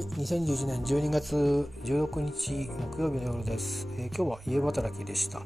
い2011年12月16日木曜日の夜です、えー、今日は家働きでした、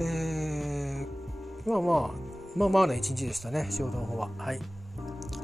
えー、まあまあまあまあな一日でしたね仕事の方は。はい。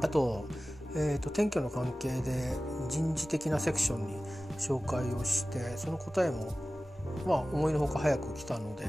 あと,、えーと、転居の関係で人事的なセクションに紹介をしてその答えもまあ思いのほか早く来たので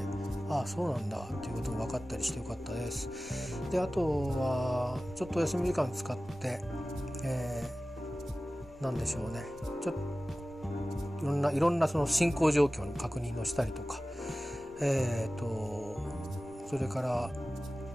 ああそうなんだっていうことも分かったりしてよかったです。であとはちょっと休み時間使って、えー何でしょうね。ちょっといろんないろんなその進行状況の確認をしたりとか、えーと、それから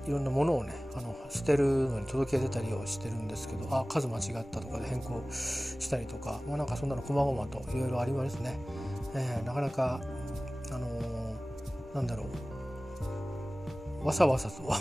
いろんなものをねあの捨てるのに届け出たりをしてるんですけどあ数間違ったとかで変更したりとか、まあ、なんかそんなの細々といろいろありますね、えー、なかなかあのー、なんだろう。わさわさと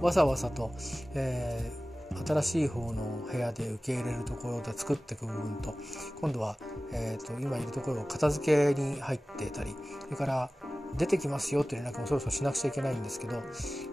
わさわさと、えー新しい方の部屋で受け入れるところで作っていく部分と今度は、えーと、今いるところを片付けに入ってたりそれから出てきますよって連絡もそろそろしなくちゃいけないんですけど、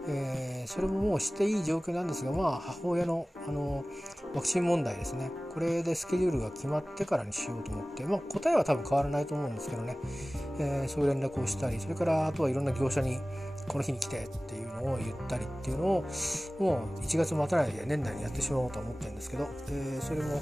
えー、それももうしていい状況なんですがまあ母親のあのワクチン問題ですね。これでスケジュールが決まってからにしようと思って、まあ、答えは多分変わらないと思うんですけどね、えー、そういう連絡をしたりそれからあとはいろんな業者にこの日に来てっていうのを言ったりっていうのをもう1月待たないで年内にやってしまおうと思ってるんですけど、えー、それも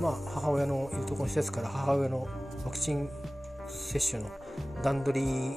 まあ母親のいるところの施設から母親のワクチン接種の段取り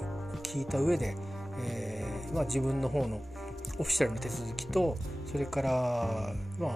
聞いた上で、えーまあ、自分の方のオフィシャルな手続きとそれからまあ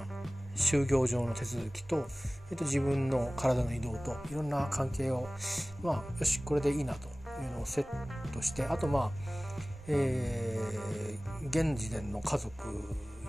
就業上の手続きと、えっと、自分の体の移動といろんな関係をまあよしこれでいいなというのをセットしてあとまあえー、現時点の家族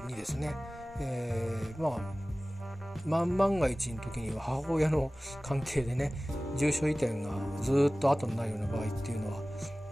にですね、えー、まあ万が一の時には母親の関係でね住所移転がずっと後になるような場合っていうのは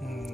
うん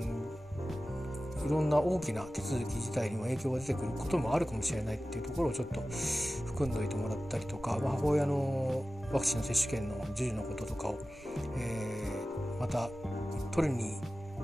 いろんな大きな手続き自体にも影響が出てくることもあるかもしれないっていうところをちょっと含んどいてもらったりとか、母親のワクチンの接種券の授受のこととかを、えー、また取りに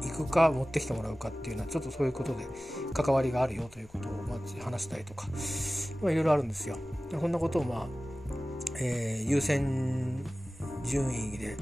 行くか持ってきてもらうかっていうのはちょっとそういうことで関わりがあるよということをま話したりとか、まあ、いろいろあるんですよ。こんなことをまあ、えー、優先順位で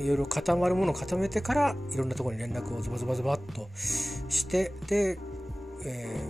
いろいろ固まるものを固めてからいろんなところに連絡をズバズバズバッとしてで、え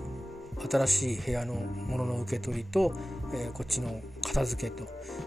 ー、新しい部屋のものの受け取りと、えー、こっちの片付けと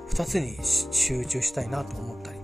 2つに集中したいなと思ったり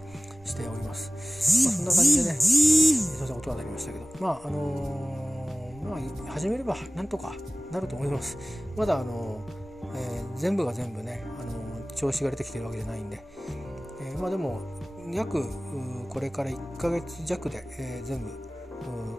しております。まあ、そんな感じでね、すいません、音が鳴りましたけど、まあ、あのー、まあ、始めればなんとかなると思います。まだ、あのー、えー、全部が全部ね、あの調子が出てきてるわけじゃないんで、えまあでも、約これから1ヶ月弱で、え全部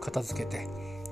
片付けて、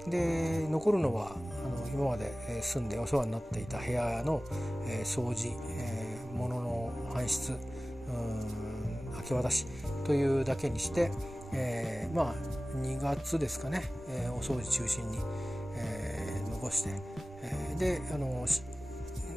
で残るのはあの今まで住んでお世話になっていた部屋の、え掃除、え物の搬出明け渡しというだけにして、えー、まあ2月ですかね、えー、お掃除中心に、えー、残して、えー、であの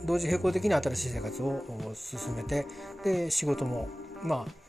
同時並行的に新しい生活を進めてで仕事もまあ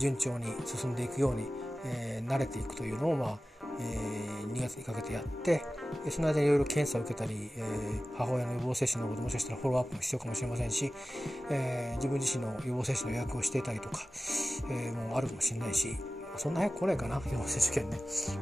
順調に進んでいくように、えー、慣れていくというのをまあえー、2月にかけてやってその間にいろいろ検査を受けたり、えー、母親の予防接種のこともしかしたらフォローアップも必要かもしれませんし、えー、自分自身の予防接種の予約をしていたりとか、えもうあるかもしれないしそんな早く来ないかな 予防接種券ね。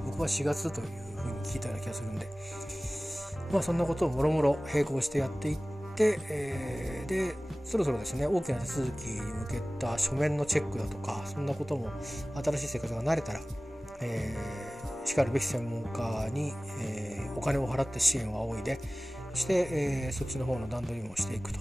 僕は4月というふうに聞いたような気がするんで。まあそんなことをもろもろ並行してやっていって、えー、でそろそろですね大きな手続きに向けた書面のチェックだとかそんなことも新しい生活が慣れたら、えー、しかるべき専門家に、えー、お金を払って支援を仰いでそして、えー、そっちの方の段取りもしていくと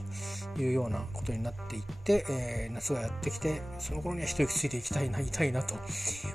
いうようなことになっていって、えー、夏がやってきてその頃には一息ついていきたいな痛いなと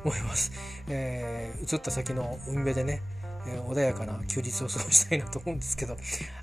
思います、えー、移った先の海辺でね、えー、穏やかな休日を過ごしたいなと思うんですけど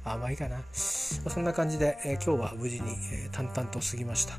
甘いかな、そんな感じで、えー、今日は無事に、えー、淡々と過ぎました。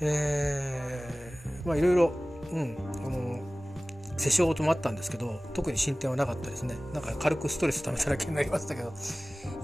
えー、まあいろいろうんあの接しようともあったんですけど特に進展はなかったですね。なんか軽くストレスためただけになりましたけど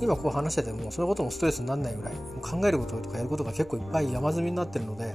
今こう話しててもそのこともストレスにならないぐらい考えることとかやることが結構いっぱい山積みになってるので、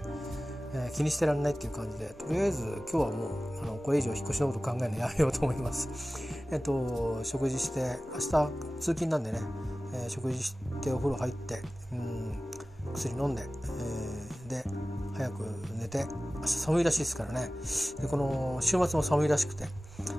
えー、気にしてらんないっていう感じでとりあえず今日はもうあのこれ以上引っ越しのこと考えるのやめようと思います。えっと食事して明日通勤なんでね、えー、食事してお風呂入ってうん薬飲んで、えー、で早く寝て明日寒いらしいですからね。でこの週末も寒いらしくて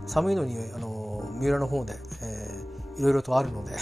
寒いのにあの三浦の方で、えー、いろいろとあるので、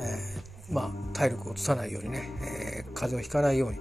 えー、まあ、体力を落とさないようにね、えー、風邪をひかないように、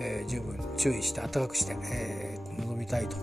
え十分注意して暖かくして、え臨みたいと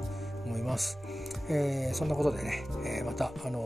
思います。えー、そんなことでね、えー、また、あの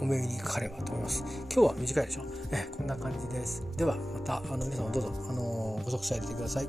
お目にかかればと思います。今日は短いでしょ？えー、こんな感じです。では、また、あの皆さんどうぞ、あのご足さえてください。